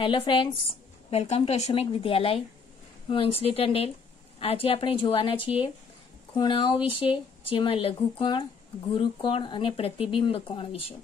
Hello friends welcome to Ashwamik Vidyalaya હું અંજલિ ટંડેલ. આજે આપણે જોવાના છીએ ખૂણાઓ વિશે, જેમાં લઘુકોણ, ગુરુકોણ અને પ્રતિબિંબ કોણ વિશે.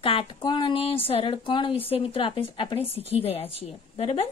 કાટકોણ અને સરળ કોણ વિશે મિત્રો આપણે શીખી ગયા છીએ. બરાબર?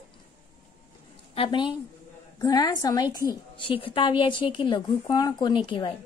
આપણે ઘણા સમયથી શીખતા આવ્યા છીએ કે લઘુકોણ કોને કહેવાય,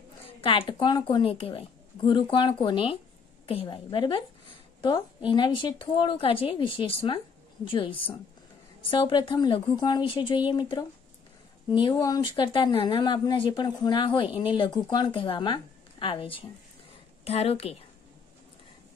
કાટકોણ કોને કહેવાય, ગુરુકોણ કોને કહેવાય. બરાબર? તો એના વિશે થોડુંક આજે વિશેષમાં જોઈશું. સૌપ્રથમ લઘુકોણ વિશે જોઈએ મિત્રો? નેવું અંશ કરતા નાના માપના જે પણ ખૂણા હોય એને લઘુકોણ કહેવામાં આવે છે? ધારો કે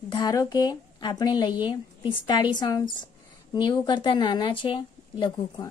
ધારો કે આપણે લઈએ પિસ્તાળીસ અંશ, નેવું કરતા નાના છે લઘુકોણ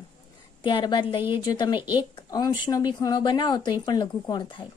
ત્યારબાદ લઈએ જો તમે એક અંશનો બી ખૂણો બનાવો તો એ પણ લઘુકોણ થાય.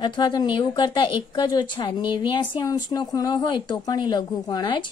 અથવા તો નેવું કરતા એક જ ઓછા નેવ્યાસી અંશનો ખૂણો હોય તો પણ એ લઘુકોણ જ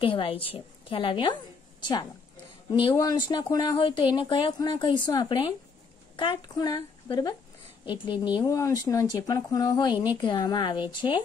કહેવાય છે. ખ્યાલ આવ્યો? ચાલો. નેવું અંશના ખૂણા હોય તો એને કયા ખૂણા કહીશું આપણે? કાટખૂણા બરાબર? એટલે નેવું અંશનો જે પણ ખૂણો હોય એને કહેવામાં આવે છે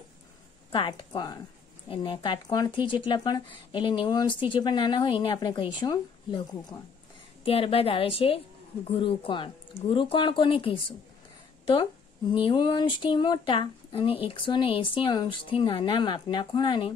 કાટકોણ. એને કાટકોણથી જેટલા પણ, એટલે નેવું અંશથી જે પણ નાના હોય એને આપણે કહીશું લઘુકોણ. ત્યારબાદ આવે છે ગુરુકોણ. ગુરુકોણ કોને કહીશું? તો નેવું અંશથી મોટા અને એકસો એસી અંશથી નાના માપના ખૂણાને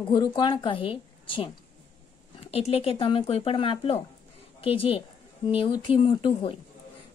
ગુરુકોણ કહે છે. એટલે કે તમે કોઈ પણ માપ લો કે જે નેવુંથી મોટું હોય.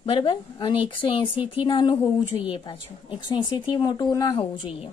બરાબર? અને એકસો એંસીથી નાનું હોવું જોઈએ પાછું. એકસો એંસીથી મોટું ના હોવું જોઈએ.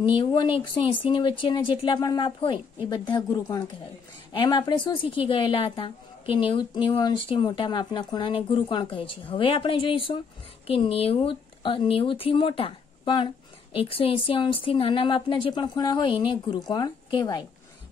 નેવું અને એકસો એંસીની વચ્ચેના જેટલા પણ માપ હોય એ બધા ગુરુકોણ કહેવાય? એમ આપણે શું શીખી ગયેલા હતા કે નેવું નેવું અંશથી મોટા માપના ખૂણાને ગુરુકોણ કહે છે? હવે આપણે જોઈશું કે નેવું નેવુંથી મોટા પણ એકસો એંસી અંશથી નાના માપના જે પણ ખૂણા હોય એને ગુરુકોણ કહેવાય?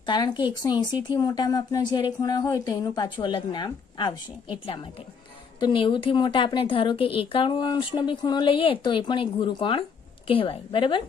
કારણ કે એકસો એંસીથી મોટા માપના જ્યારે ખૂણા હોય તો એનું પાછું અલગ નામ આવશે એટલા માટે. તો નેવુંથી મોટા આપણે ધારો કે એકાણું અંશનો બી ખૂણો લઈએ તો એ પણ એક ગુરુકોણ કહેવાય. બરાબર?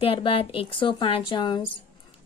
ત્યારબાદ એકસો પાંચ અંશ,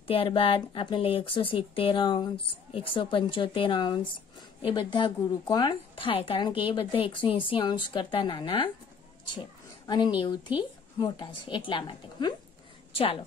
ત્યારબાદ આપણે લઈએ એકસો સિત્તેર અંશ, એકસો પંચોતેર અંશ. એ બધા ગુરુકોણ થાય કારણ કે એ બધા એકસો એંસી અંશ કરતા નાના છે અને નેવુંથી મોટા છે એટલા માટે. હમ? ચાલો.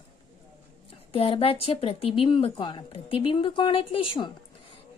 ત્યારબાદ છે પ્રતિબિંબ કોણ? પ્રતિબિંબ કોણ એટલે શું?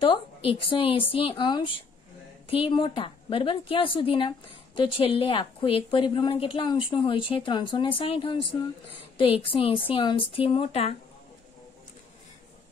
તો એકસો એસી અંશથી મોટા. બરાબર? ક્યાં સુધીના? તો છેલ્લે આખું એક પરિભ્રમણ કેટલા અંશનું હોય છે? ત્રણસો ને સાહીઠ અંશનું. તો એકસો એસી અંશથી મોટા.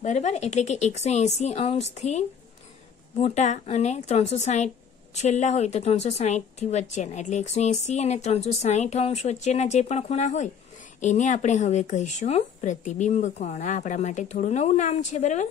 બરાબર? એટલે કે એકસો એસી અંશથી મોટા અને ત્રણસો સાહીઠ છેલ્લા હોય તો ત્રણસો સાહીઠથી વચ્ચેના. એટલે એકસો એસી અને ત્રણસો સાહીઠ અંશ વચ્ચેના જે પણ ખૂણા હોય એને આપણે હવે કહીશું પ્રતિબિંબ કોણ? આ આપણા માટે થોડું નવું નામ છે, બરાબર?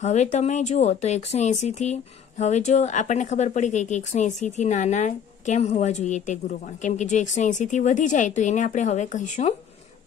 હવે તમે જુઓ તો એકસો એંસીથી હવે જો આપણને ખબર પડી ગઈ કે એકસો એંસીથી નાના કેમ હોવા જોઈએ તે ગુરુકોણ કેમ કે જો એકસો એંસીથી વધી જાય તો એને આપણે હવે કહીશું,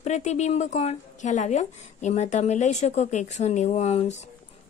પ્રતિબિંબ કોણ? ખ્યાલ આવ્યો? એમાં તમે લઈ શકો કે એકસો નેવું અંશ,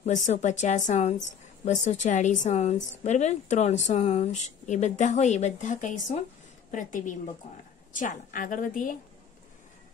બસો પચાસ અંશ, બસો ચાળીસ અંશ, બરાબર? ત્રણસો અંશ. એ બધા હોય, એ બધા કહીશું પ્રતિબિંબ કોણ? ચાલો, આગળ વધીએ.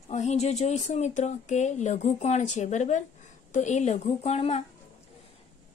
અહીં જો જોઈશું મિત્રો કે લઘુકોણ છે, બરાબર? તો એ લઘુકોણમાં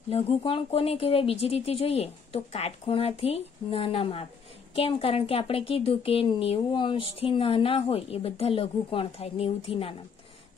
લઘુકોણ કોને કહેવાય? બીજી રીતે જોઈએ તો કાટખૂણાથી નાના માપ. કેમ? કારણ કે આપણે કીધું કે નેવું અંશથી નાના હોય એ બધા લઘુકોણ થાય, નેવુંથી નાના.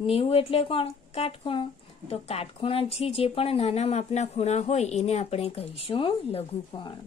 નેવું એટલે કોણ? કાટખૂણો. તો કાટખૂણાથી જે પણ નાના માપના ખૂણા હોય એને આપણે કહીશું લઘુકોણ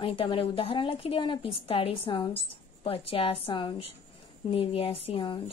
અહીં તમારે ઉદાહરણ લખી દેવાના, પિસ્તાળીસ અંશ, પચાસ અંશ, નેવ્યાસી અંશ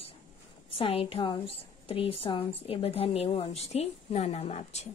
સાહીઠ અંશ, ત્રીસ અંશ, એ બધા નેવું અંશથી નાના માપ છે.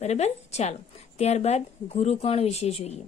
બરાબર? ચાલો. ત્યારબાદ ગુરુકોણ વિશે જોઈએ.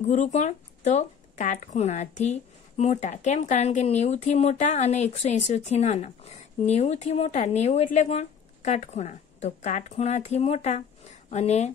ગુરુકોણ તો કાટખૂણાથી મોટા. કેમ? કારણ કે નેવુંથી મોટા અને એકસો એંસીથી નાના. નેવુંથી મોટા. નેવું એટલે કોણ? કાટખૂણા. તો કાટખૂણાથી મોટા અને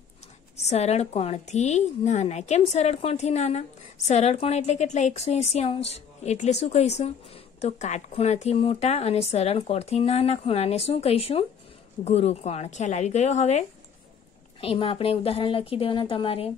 સરળ કોણથી નાના. કેમ સરળ કોણથી નાના? સરળ કોણ એટલે કેટલા? એકસો એંસી અંશ. એટલે શું કહીશું? તો કાટખૂણાથી મોટા અને સરળ કોણથી નાના ખૂણાને શું કહીશું? ગુરુકોણ ખ્યાલ આવી ગયો હવે? એમાં આપણે ઉદાહરણ લખી દેવાના તમારે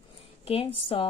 કે સો,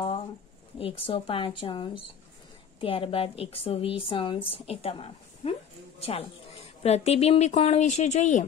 એકસો પાંચ અંશ, ત્યારબાદ એકસો વીસ અંશ, એ તમામ. ચાલો. પ્રતિબિંબી કોણ વિશે જોઈએ?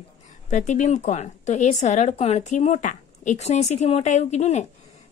પ્રતિબિંબ કોણ? તો એ સરળ કોણથી મોટા. એકસો એંસીથી મોટા એવું કીધું ને?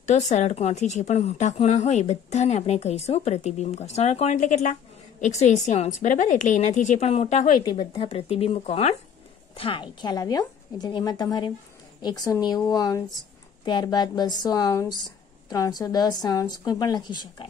તો સરળ કોણથી જે પણ મોટા ખૂણા હોય બધાને આપણે કહીશું પ્રતિબિંબ કોણ. સરળ કોણ એટલે કેટલા? એકસો એસી અંશ. બરાબર? એટલે એનાથી જે પણ મોટા હોય તે બધા પ્રતિબિંબ કોણ? થાય. ખ્યાલ આવ્યો? એટલે એમાં તમારે એકસો નેવું અંશ, ત્યારબાદ બસો અંશ, ત્રણસો દસ અંશ, કોઈ પણ લખી શકાય.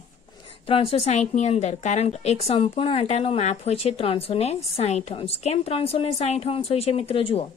ત્રણસો સાહીઠની અંદર, કારણ કે એક સંપૂર્ણ આટાનો માપ હોય છે ત્રણસો ને સાહીઠ અંશ. કેમ ત્રણસો ને સાહીઠ અંશ હોય છે મિત્રો? જુઓ.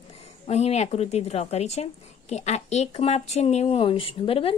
અહીં મેં આકૃતિ ડ્રો કરી છે કે આ એક માપ છે નેવું અંશનું. બરાબર?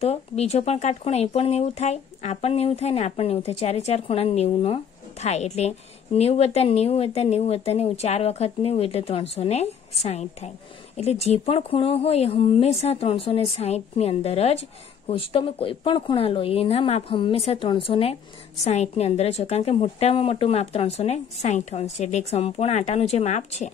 તો બીજો પણ કાટખૂણો એ પણ નેવું થાય, આ પણ નેવું થાય ને આ પણ નેવું થાય. ચારે ચાર ખૂણા નેવુંનો થાય એટલે નેવું વત્તા નેવું વત્તા નેવું વત્તા નેવું ચાર વખત નેવું એટલે ત્રણસો ને સાહીઠ થાય. એટલે જે પણ ખૂણો હોય એ હંમેશા ત્રણસો ને સાહીઠની અંદર જ હોય છે. તમે કોઈ પણ ખૂણા લો, એના માપ હંમેશા ત્રણસો ને સાહીઠની અંદર જ હોય. કારણ કે મોટામાં મોટું માપ ત્રણસો ને સાહીઠ અંશ. છે એટલે એક સંપૂર્ણ આટાનું જે માપ છે,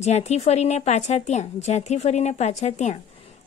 જ્યાંથી ફરીને પાછા ત્યાં, જ્યાંથી ફરીને પાછા ત્યાં,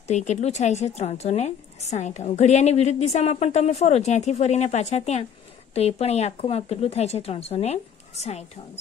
તો એ કેટલું થાય છે? ત્રણસો ને સાહીઠ. ઘડિયાળની વિરુદ્ધ દિશામાં પણ તમે ફરો, જ્યાંથી ફરીને પાછા ત્યાં તો એ પણ એ આખું માપ કેટલું થાય છે? ત્રણસો ને સાહીઠ અંશ.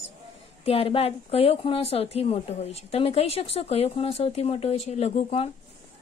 ત્યારબાદ કયો ખૂણો સૌથી મોટો હોય છે? તમે કહી શકશો કયો ખૂણો સૌથી મોટો હોય છે? લઘુકોણ?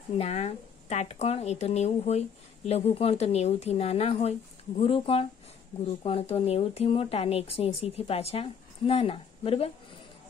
ના. કાટકોણ? એ તો નેવું હોય. લઘુકોણ તો નેવુંથી નાના હોય. ગુરુકોણ? ગુરુકોણ તો નેવુંથી મોટા અને એકસો એંસીથી પાછા નાના. બરાબર?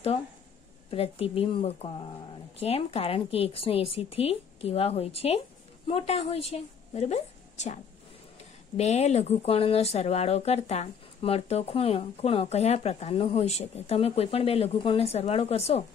તો પ્રતિબિંબ કોણ કેમ? કારણ કે એકસો એંસીથી કેવા હોય છે? મોટા હોય છે. બરાબર? ચાલો. બે લઘુકોણનો સરવાળો કરતા મળતો ખૂણો ખૂણો કયા પ્રકારનો હોઈ શકે? તમે કોઈ પણ બે લઘુકોણનો સરવાળો કરશો?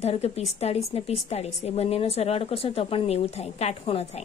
ધારો કે પિસ્તાળીસ ને પિસ્તાળીસ, એ બંનેનો સરવાળો કરશો તો પણ નેવું થાય, કાટખૂણો થાય.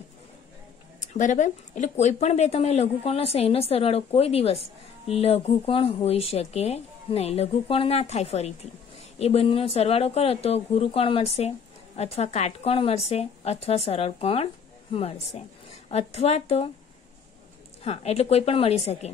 બરાબર? એટલે કોઈ પણ બે તમે લઘુકોણ લેશો એનો સરવાળો કોઈ દિવસ લઘુકોણ હોઈ શકે નહીં. લઘુકોણ ના થાય ફરીથી. એ બંનેનો સરવાળો કરો તો ગુરુકોણ મળશે, અથવા કાટકોણ મળશે, અથવા સરળ કોણ મળશે. અથવા તો હા, એટલે કોઈ પણ મળી શકે.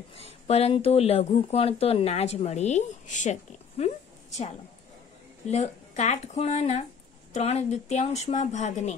પરંતુ લઘુકોણ તો ના જ મળી શકે. હમ? ચાલો. કાટખૂણાના ત્રણ દ્વિતીયાંશમાં ભાગને,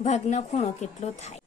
ભાગનો ખૂણો કેટલો થાય?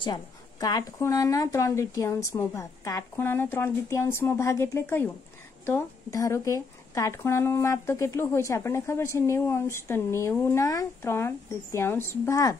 ચાલો. કાટખૂણાના ત્રણ દ્વિતીયાંશમો ભાગ. કાટખૂણાનો ત્રણ દ્વિતીયાંશમો ભાગ એટલે કયું? તો ધારો કે કાટખૂણાનું માપ તો કેટલું હોય છે? આપણને ખબર છે નેવું અંશ. તો નેવુંના ત્રણ દ્વિતીયાંશ ભાગ.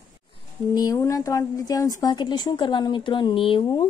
નેવુંના ત્રણ દ્વિતીયાંશ ભાગ એટલે શું કરવાનું મિત્રો? નેવું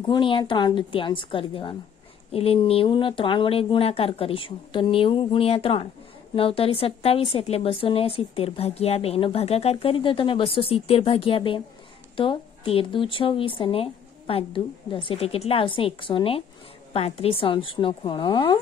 ગુણ્યા ત્રણ દૃત્યાંશ કરી દેવાનું. એટલે નેવુંનો ત્રણ વડે ગુણાકાર કરીશું. તો નેવું ગુણ્યા ત્રણ નવ તરી સત્તાવીસ એટલે બસો ને સિત્તેર ભાગ્યા બે. એનો ભાગાકાર કરી દો તમે બસો સિત્તેર ભાગ્યા બે. તો તેર દુ છવ્વીસ અને પાંચ દુ દસ. એટલે કેટલા આવશે? એકસો ને પાંત્રીસ અંશનો ખૂણો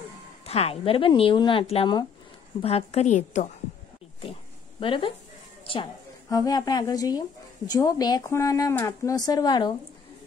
થાય. બરાબર? નેવુંના આટલામાં ભાગ કરીએ તો. રીતે. બરાબર? ચાલો. હવે આપણે આગળ જોઈએ. જો બે ખૂણાના માપનો સરવાળો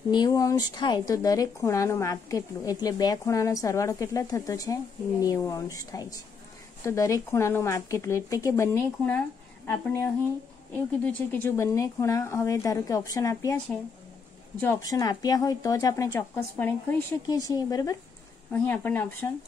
નેવું અંશ થાય તો દરેક ખૂણાનું માપ કેટલું? એટલે બે ખૂણાનો સરવાળો કેટલો થતો છે? નેવું અંશ થાય છે. તો દરેક ખૂણાનું માપ કેટલું? એટલે કે બંને ખૂણા, આપણે અહીં એવું કીધું છે કે જો બંને ખૂણા હવે ધારો કે ઓપ્શન આપ્યા છે, જો ઓપ્શન આપ્યા હોય તો જ આપણે ચોક્કસપણે કહી શકીએ છીએ, બરાબર? અહીં આપણને ઓપ્શન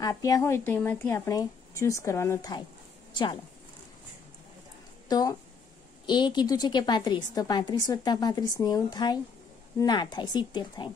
આપ્યા હોય તો એમાંથી આપણે ચૂઝ કરવાનું થાય. ચાલો. તો એ કીધું છે કે પાંત્રીસ. તો પાંત્રીસ વત્તા પાંત્રીસ નેવું થાય. ના થાય સિત્તેર થાય.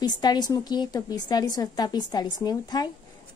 પિસ્તાળીસ મૂકીએ તો પિસ્તાળીસ વત્તા પિસ્તાળીસ નેવું થાય.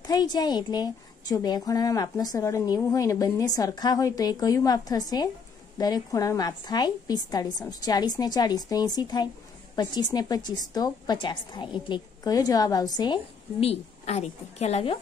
થઈ જાય એટલે જો બે ખૂણાના માપનો સરવાળો નેવું હોય ને બંને સરખા હોય તો એ કયું માપ થશે? દરેક ખૂણાનું માપ થાય પિસ્તાળીસ અંશ. ચાલીસ ને ચાલીસ તો એંસી થાય. પચીસ ને પચીસ તો પચાસ થાય. એટલે કયો જવાબ આવશે? બી. આ રીતે. ખ્યાલ આવ્યો?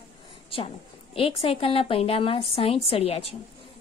ચાલો. એક સાયકલના પૈડામાં સાહીઠ સળિયા છે.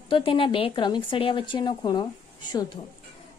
તો તેના બે ક્રમિક સળિયા વચ્ચેનો ખૂણો શોધો.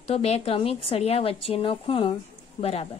તો બે ક્રમિક સળિયા વચ્ચેનો ખૂણો બરાબર.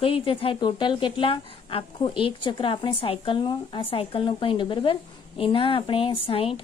કઈ રીતે થાય? ટોટલ કેટલા? આખું એક ચક્ર આપણે સાયકલનું, આ સાયકલનું પોઈન્ટ બરાબર? એના આપણે સાહીઠ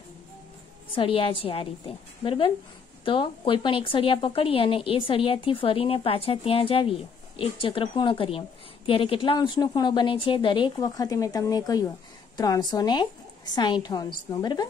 સળિયા છે આ રીતે. બરાબર? તો કોઈ પણ એક સળિયા પકડીએ અને એ સળિયાથી ફરીને પાછા ત્યાં જ આવીએ એક ચક્ર પૂર્ણ કરીએ. ત્યારે કેટલા અંશનો ખૂણો બને છે? દરેક વખતે મેં તમને કહ્યું, ત્રણસો ને સાહીઠ અંશનો, બરાબર?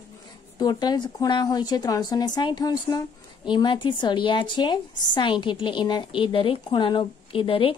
ટોટલ ખૂણા હોય છે ત્રણસો ને સાહીઠ અંશનો. એમાંથી સળિયા છે સાહીઠ એટલે એના, એ દરેક ખૂણાનો એ દરેક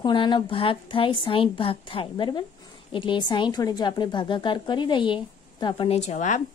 ખૂણાનો ભાગ થાય સાહીઠ ભાગ થાય, બરાબર? એટલે એ સાહીઠ વડે જો આપણે ભાગાકાર કરી દઈએ, તો આપણને જવાબ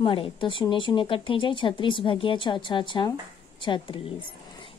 મળે. તો શૂન્ય શૂન્ય કટ થઈ જાય, છત્રીસ ભાગ્યા છ છ છ, છત્રીસ.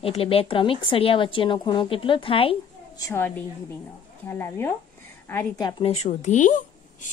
એટલે બે ક્રમિક સળિયા વચ્ચેનો ખૂણો કેટલો થાય? છ ડિગ્રીનો. ખ્યાલ આવ્યો? આ રીતે આપણે શોધી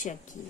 શકીએ.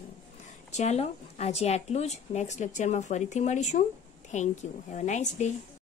ચાલો, આજે આટલું જ. નેક્સ્ટ લેક્ચરમાં ફરીથી મળીશું. Thank you have a nice day